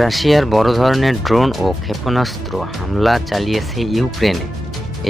রাশিয়ার বড় ধরনের ড্রোন ও ক্ষেপণাস্ত্র হামলা চালিয়েছে ইউক্রেনে।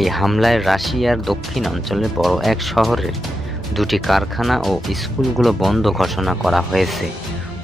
এই হামলায় রাশিয়ার দক্ষিণ অঞ্চলে বড় এক শহরের দুটি কারখানা ও স্কুলগুলো বন্ধ ঘোষণা করা হয়েছে।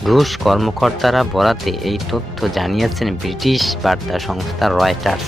রুশ কর্মকর্তারা বরাতে এই তথ্য জানিয়েছেন ব্রিটিশ বার্তা সংস্থা রয়টার্স।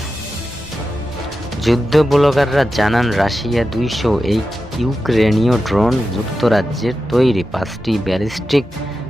যুদ্ধ ব্লগাররা জানান, রাশিয়া দুইশো এই ইউক্রেনীয় ড্রোন যুক্তরাজ্যের তৈরি পাঁচটি ব্যালিস্টিক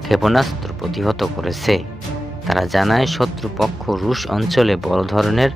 ক্ষেপণাস্ত্র প্রতিহত করেছে। তারা জানায় শত্রুপক্ষ রুশ অঞ্চলে বড় ধরনের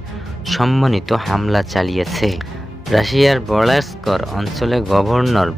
সম্মানিত হামলা চালিয়েছে। রাশিয়ার বলাস্কর অঞ্চলে গভর্নর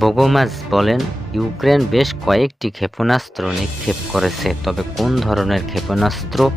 বোগোমাজ বলেন, ইউক্রেন বেশ কয়েকটি ক্ষেপণাস্ত্র নিক্ষেপ করেছে, তবে কোন ধরনের ক্ষেপণাস্ত্র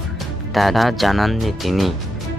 তারা জানাননি তিনি।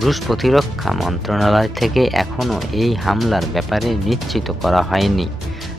রুশ প্রতিরক্ষা মন্ত্রণালয় থেকে এখনও এই হামলার ব্যাপারে নিশ্চিত করা হয়নি।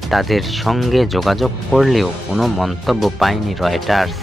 তাদের সঙ্গে যোগাযোগ করলেও কোনো মন্তব্য পায়নি রয়টার্স।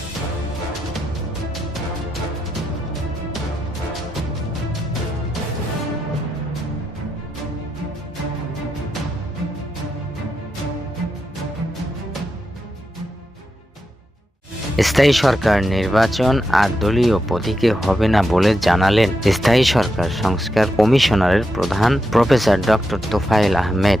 স্থায়ী সরকার নির্বাচন আর দলীয় প্রতীকে হবে না বলে জানালেন স্থায়ী সরকার সংস্কার কমিশনারের প্রধান প্রফেসর ডক্টর তোফায়েল আহমেদ।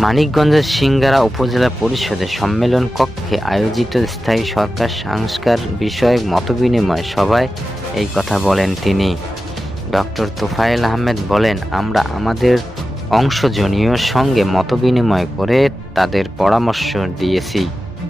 মানিকগঞ্জের সিঙ্গারা উপজেলা পরিষদের সম্মেলন কক্ষে আয়োজিত স্থায়ী সরকার সংস্কার বিষয়ক মতবিনিময় সভায় এই কথা বলেন তিনি। ডক্টর তোফায়েল আহমেদ বলেন, আমরা আমাদের অংশজনীয় সঙ্গে মতবিনিময় করে তাদের পরামর্শ দিয়েছি।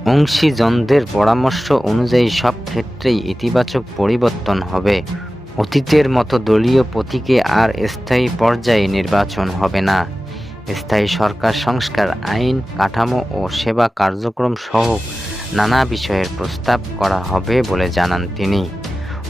অংশীজনদের পরামর্শ অনুযায়ী সব ক্ষেত্রেই ইতিবাচক পরিবর্তন হবে। অতীতের মতো দলীয় প্রতীকে আর স্থায়ী পর্যায়ে নির্বাচন হবে না। স্থায়ী সরকার সংস্কার, আইন, কাঠামো ও সেবা কার্যক্রম সহ নানা বিষয়ের প্রস্তাব করা হবে বলে জানান তিনি।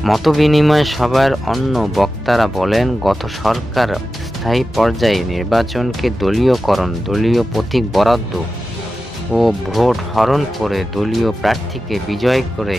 মতবিনিময় সভার অন্য বক্তারা বলেন, গত সরকার স্থায়ী পর্যায়ে নির্বাচনকে দলীয়করণ, দলীয় প্রতীক বরাদ্দ ও ভোট হরণ করে দলীয় প্রার্থীকে বিজয় করে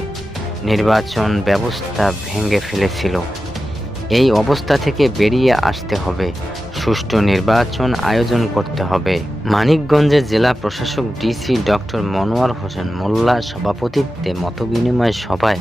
নির্বাচন ব্যবস্থা ভেঙে ফেলেছিল। এই অবস্থা থেকে বেরিয়ে আসতে হবে। সুষ্ঠু নির্বাচন আয়োজন করতে হবে। মানিকগঞ্জের জেলা প্রশাসক ডিসি ডক্টর মনোয়ার হোসেন মোল্লা সভাপতিত্বে মতবিনিময় সভায়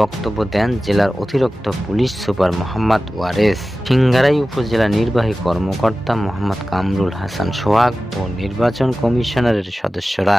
বক্তব্য দেন জেলার অতিরিক্ত পুলিশ সুপার মোহাম্মদ ওয়ারেস। সিংগারাই উপজেলা নির্বাহী কর্মকর্তা মোহাম্মদ কামরুল হাসান সোহাগ ও নির্বাচন কমিশনারের সদস্যরা।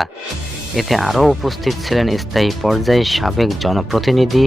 এতে আরও উপস্থিত ছিলেন স্থায়ী পর্যায়ে সাবেক জনপ্রতিনিধি,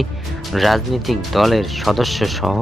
রাজনৈতিক দলের সদস্য সহ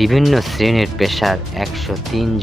বিভিন্ন শ্রেণির পেশার একশো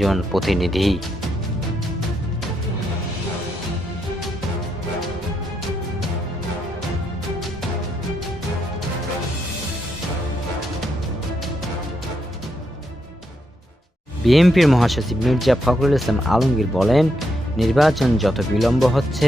জন প্রতিনিধি। বিএনপির মহাসচিব মির্জা ফখরুল ইসলাম আলমগীর বলেন, নির্বাচন যত বিলম্ব হচ্ছে,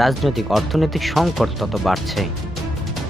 রাজনৈতিক অর্থনৈতিক সংকট তত বাড়ছে।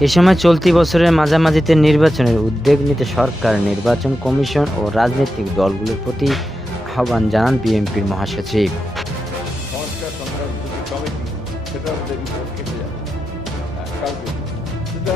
এ সময় চলতি বছরের মাঝামাঝিতে নির্বাচনের উদ্যোগ নিতে সরকার, নির্বাচন কমিশন ও রাজনৈতিক দলগুলোর প্রতি আহ্বান জানান বিএনপির মহাসচিব।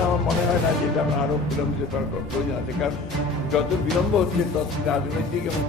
আমার মনে হয় না যে এটা আরও বিলম্বিত প্রয়োজন আছে, কারণ যত বিলম্ব হচ্ছে তত রাজনৈতিক এবং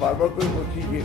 বারবার করে বলছি যে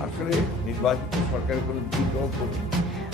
আসলে নির্বাচিত সরকারের কোনো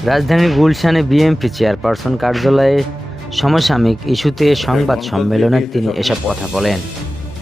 রাজধানীর গুলশানে বিএনপি চেয়ারপারসন কার্যালয়ে সমসাময়িক ইস্যুতে সংবাদ সম্মেলনে তিনি এসব কথা বলেন।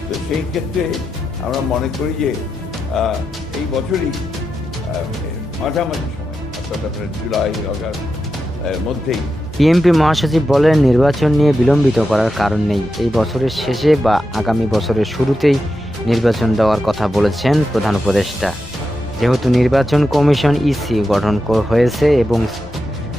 তো সেই ক্ষেত্রে আমরা মনে করি যে এই বছরই মাঝামাঝি সময় অর্থাৎ আপনার জুলাই আগস্ট এর মধ্যেই বিএনপি মহাসচিব বলেন, নির্বাচন নিয়ে বিলম্বিত করার কারণ নেই। এই বছরের শেষে বা আগামী বছরের শুরুতেই নির্বাচন দেওয়ার কথা বলেছেন প্রধান উপদেষ্টা। যেহেতু নির্বাচন কমিশন ইসি গঠন হয়েছে এবং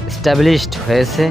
স্টাবলিশড হয়েছে,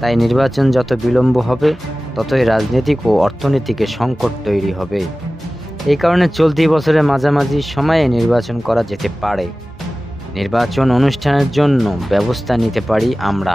তাই নির্বাচন যত বিলম্ব হবে, ততই রাজনৈতিক ও অর্থনীতিকে সংকট তৈরি হবে। এই কারণে চলতি বছরের মাঝামাঝি সময়ে নির্বাচন করা যেতে পারে। নির্বাচন অনুষ্ঠানের জন্য ব্যবস্থা নিতে পারি আমরা।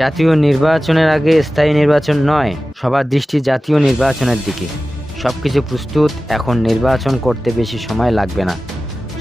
জাতীয় নির্বাচনের আগে স্থায়ী নির্বাচন নয়, সবার দৃষ্টি জাতীয় নির্বাচনের দিকে। সবকিছু প্রস্তুত, এখন নির্বাচন করতে বেশি সময় লাগবে না।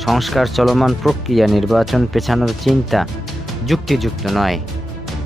সংস্কার চলমান প্রক্রিয়া, নির্বাচন পেছানোর চিন্তা যুক্তিযুক্ত নয়।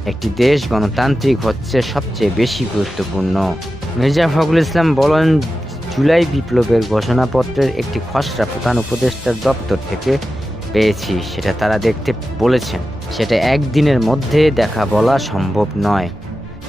একটি দেশ গণতান্ত্রিক হচ্ছে সবচেয়ে বেশি গুরুত্বপূর্ণ। মির্জা ফখরুল ইসলাম বলেন, জুলাই বিপ্লবের ঘোষণাপত্রের একটি খসড়া প্রধান উপদেষ্টার দপ্তর থেকে পেয়েছি, সেটা তারা দেখতে বলেছেন। সেটা একদিনের মধ্যে দেখা বলা সম্ভব নয়।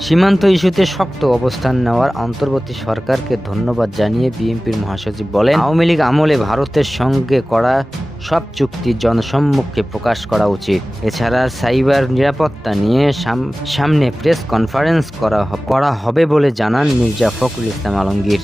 সীমান্ত ইস্যুতে শক্ত অবস্থান নেওয়ার অন্তর্বর্তী সরকারকে ধন্যবাদ জানিয়ে বিএনপির মহাসচিব বলেন, আওয়ামী লীগ আমলে ভারতের সঙ্গে করা সব চুক্তি জনসম্মুখে প্রকাশ করা উচিত। এছাড়া সাইবার নিরাপত্তা নিয়ে সাম- সামনে প্রেস কনফারেন্স করা করা হবে বলে জানান মির্জা ফখরুল ইসলাম আলমগীর।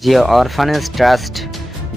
জিয়া অরফানেজ ট্রাস্ট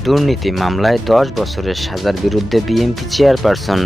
দুর্নীতি মামলায় দশ বছরের সাজার বিরুদ্ধে বিএনপি চেয়ারপারসন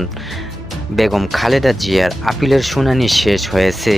বেগম খালেদা জিয়ার আপিলের শুনানি শেষ হয়েছে।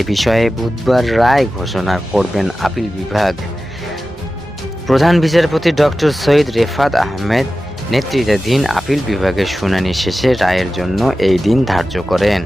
এ বিষয়ে বুধবার রায় ঘোষণা করবেন আপিল বিভাগ। প্রধান বিচারপতি ডক্টর সৈয়দ রেফাত আহমেদ নেতৃত্বাধীন আপিল বিভাগের শুনানি শেষে রায়ের জন্য এই দিন ধার্য করেন।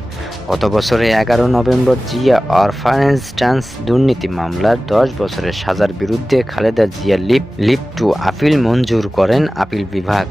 গত বছরে এগারো নভেম্বর জিয়া অরফানেজ ট্রান্স দুর্নীতি মামলার দশ বছরের সাজার বিরুদ্ধে Khaleda Zia leave leave to appeal মঞ্জুর করেন আপিল বিভাগ।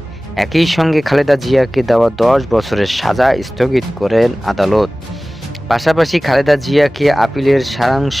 একই সঙ্গে খালেদা জিয়াকে দেওয়া দশ বছরের সাজা স্থগিত করেন আদালত। পাশাপাশি খালেদা জিয়াকে আপিলের সারাংশ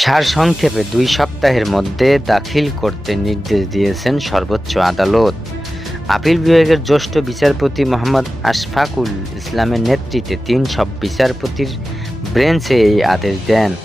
সারসংক্ষেপে দুই সপ্তাহের মধ্যে দাখিল করতে নির্দেশ দিয়েছেন সর্বোচ্চ আদালত। আপিল বিভাগের জ্যেষ্ঠ বিচারপতি মোহাম্মদ আশফাকুল ইসলামের নেতৃত্বে তিন সব বিচারপতির ব্রেঞ্চে এই আদেশ দেন।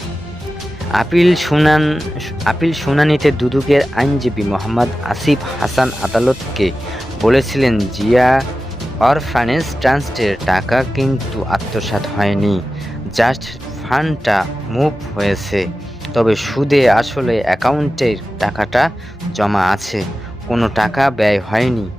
আপিল শুনান, আপিল শুনানিতে দুদুকের আইনজীবী মোহাম্মদ আসিফ হাসান আদালতকে বলেছিলেন, জিয়া অরফানেজ ট্রাস্টের টাকা কিন্তু আত্মসাৎ হয়নি। জাস্ট ফান্ডটা মুভ হয়েছে। তবে সুদে আসলে অ্যাকাউন্টের টাকাটা জমা আছে। কোনো টাকা ব্যয় হয়নি।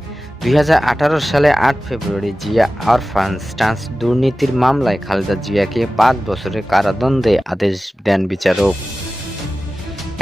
দুই হাজার আঠারো সালে আট ফেব্রুয়ারি জিয়া অরফান্স ট্রান্স দুর্নীতির মামলায় খালেদা জিয়াকে পাঁচ বছরের কারাদণ্ডে আদেশ দেন বিচারক।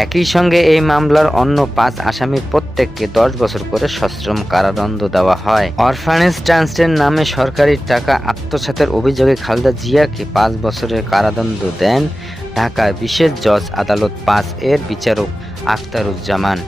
একই সঙ্গে এই মামলার অন্য পাঁচ আসামির প্রত্যেককে দশ বছর করে সশ্রম কারাদণ্ড দেওয়া হয়। অরফানেজ ট্রান্সের নামে সরকারি টাকা আত্মসাতের অভিযোগে খালেদা জিয়াকে পাঁচ বছরের কারাদণ্ড দেন ঢাকার বিশেষ জজ আদালত পাঁচ এর বিচারক আখতারুজ্জামান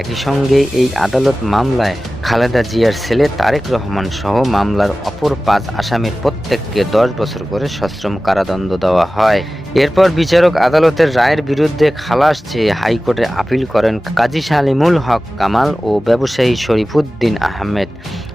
একই সঙ্গে এই আদালত মামলায় খালেদা জিয়ার ছেলে তারেক রহমান সহ মামলার অপর পাঁচ আসামির প্রত্যেককে দশ বছর করে সশ্রম কারাদণ্ড দেওয়া হয়। এরপর বিচারক আদালতের রায়ের বিরুদ্ধে খালাস চেয়ে হাইকোর্টে আপিল করেন কাজী সালিমুল হক কামাল ও ব্যবসায়ী শরীফুদ্দিন আহমেদ।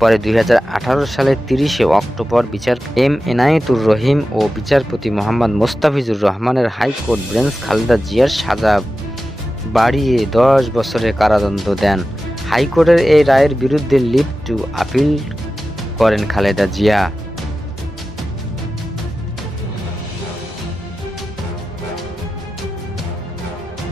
পরে দুই হাজার আঠারো সালের তিরিশে অক্টোবর বিচার এম এনায়েতুর রহিম ও বিচারপতি মোহাম্মদ মোস্তাফিজুর রহমানের হাইকোর্ট ব্রেঞ্চ খালেদা জিয়ার সাজা বাড়িয়ে দশ বছরের কারাদণ্ড দেন। হাইকোর্টের এই রায়ের বিরুদ্ধে লিভ টু আপিল করেন খালেদা জিয়া।